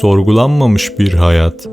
Sorgulanmamış bir hayat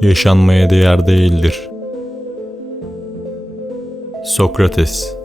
yaşanmaya değer değildir. Sokrates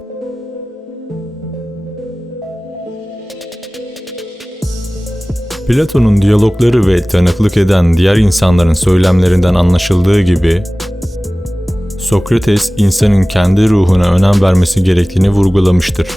Platon'un diyalogları ve tanıklık eden diğer insanların söylemlerinden anlaşıldığı gibi Sokrates insanın kendi ruhuna önem vermesi gerektiğini vurgulamıştır.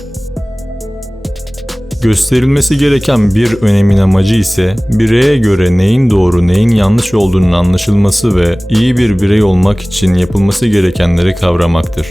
Gösterilmesi gereken bir önemin amacı ise bireye göre neyin doğru neyin yanlış olduğunun anlaşılması ve iyi bir birey olmak için yapılması gerekenleri kavramaktır.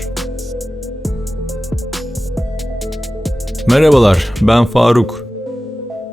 Merhabalar, ben Faruk.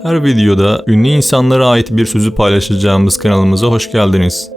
Her videoda ünlü insanlara ait bir sözü paylaşacağımız kanalımıza hoş geldiniz.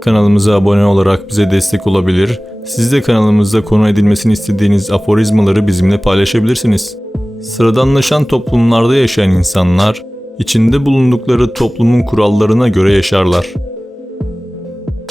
Kanalımıza abone olarak bize destek olabilir, siz de kanalımızda konu edilmesini istediğiniz aforizmaları bizimle paylaşabilirsiniz. Sıradanlaşan toplumlarda yaşayan insanlar, içinde bulundukları toplumun kurallarına göre yaşarlar.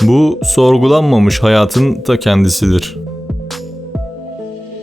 Bu sorgulanmamış hayatın ta kendisidir.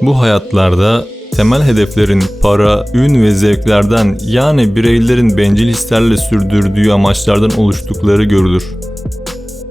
Bu hayatlarda temel hedeflerin para, ün ve zevklerden yani bireylerin bencil hislerle sürdürdüğü amaçlardan oluştukları görülür.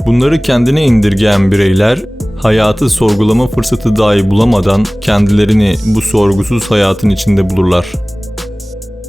Bunları kendine indirgeyen bireyler hayatı sorgulama fırsatı dahi bulamadan kendilerini bu sorgusuz hayatın içinde bulurlar.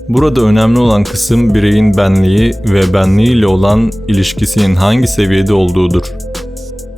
Burada önemli olan kısım bireyin benliği ve benliğiyle olan ilişkisinin hangi seviyede olduğudur.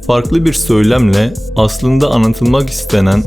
Farklı bir söylemle aslında anlatılmak istenen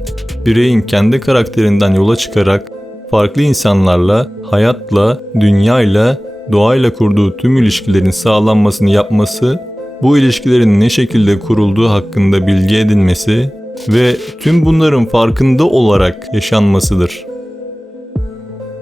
bireyin kendi karakterinden yola çıkarak farklı insanlarla, hayatla, dünyayla, doğayla kurduğu tüm ilişkilerin sağlanmasını yapması bu ilişkilerin ne şekilde kurulduğu hakkında bilgi edinmesi ve tüm bunların farkında olarak yaşanmasıdır.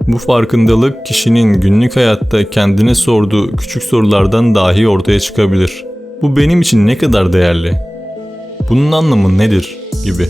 Bu farkındalık kişinin günlük hayatta kendine sorduğu küçük sorulardan dahi ortaya çıkabilir. Bu benim için ne kadar değerli? Bunun anlamı nedir? gibi.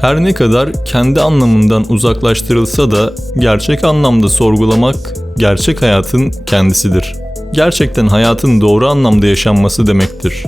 Her ne kadar kendi anlamından uzaklaştırılsa da gerçek anlamda sorgulamak gerçek hayatın kendisidir gerçekten hayatın doğru anlamda yaşanması demektir.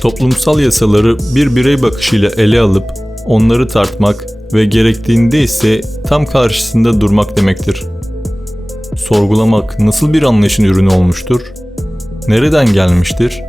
Toplumsal yasaları bir birey bakışıyla ele alıp onları tartmak ve gerektiğinde ise tam karşısında durmak demektir. Sorgulamak nasıl bir anlayışın ürünü olmuştur? Nereden gelmiştir?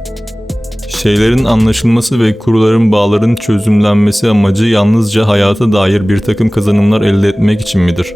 Şeylerin anlaşılması ve kuruların bağların çözümlenmesi amacı yalnızca hayata dair bir takım kazanımlar elde etmek için midir?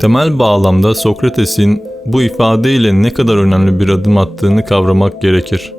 Temel bağlamda Sokrates'in bu ifadeyle ne kadar önemli bir adım attığını kavramak gerekir.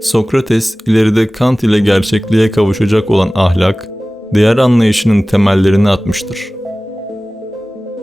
Sokrates ileride Kant ile gerçekliğe kavuşacak olan ahlak, değer anlayışının temellerini atmıştır.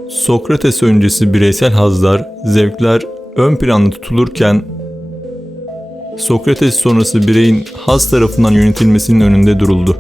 Sokrates öncesi bireysel hazlar, zevkler ön planda tutulurken Sokrates sonrası bireyin haz tarafından yönetilmesinin önünde duruldu.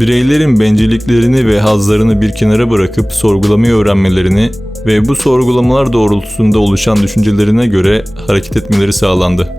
Bireylerin bencilliklerini ve hazlarını bir kenara bırakıp sorgulamayı öğrenmelerini ve bu sorgulamalar doğrultusunda oluşan düşüncelerine göre hareket etmeleri sağlandı.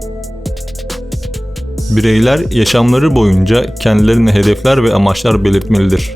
Bireyler yaşamları boyunca kendilerine hedefler ve amaçlar belirtmelidir.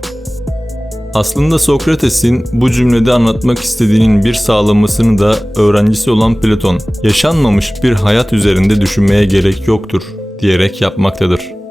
Aslında Sokrates'in bu cümlede anlatmak istediğinin bir sağlamasını da öğrencisi olan Platon, yaşanmamış bir hayat üzerinde düşünmeye gerek yoktur diyerek yapmaktadır.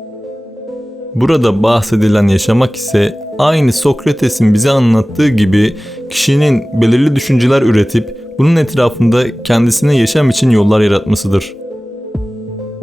Burada bahsedilen yaşamak ise aynı Sokrates'in bize anlattığı gibi kişinin belirli düşünceler üretip bunun etrafında kendisine yaşam için yollar yaratmasıdır.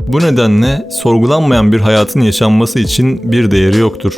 Bu nedenle sorgulanmayan bir hayatın yaşanması için bir değeri yoktur.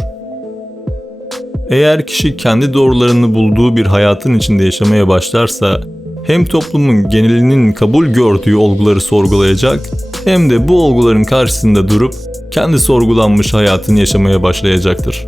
Eğer kişi kendi doğrularını bulduğu bir hayatın içinde yaşamaya başlarsa hem toplumun genelinin kabul gördüğü olguları sorgulayacak hem de bu olguların karşısında durup kendi sorgulanmış hayatını yaşamaya başlayacaktır.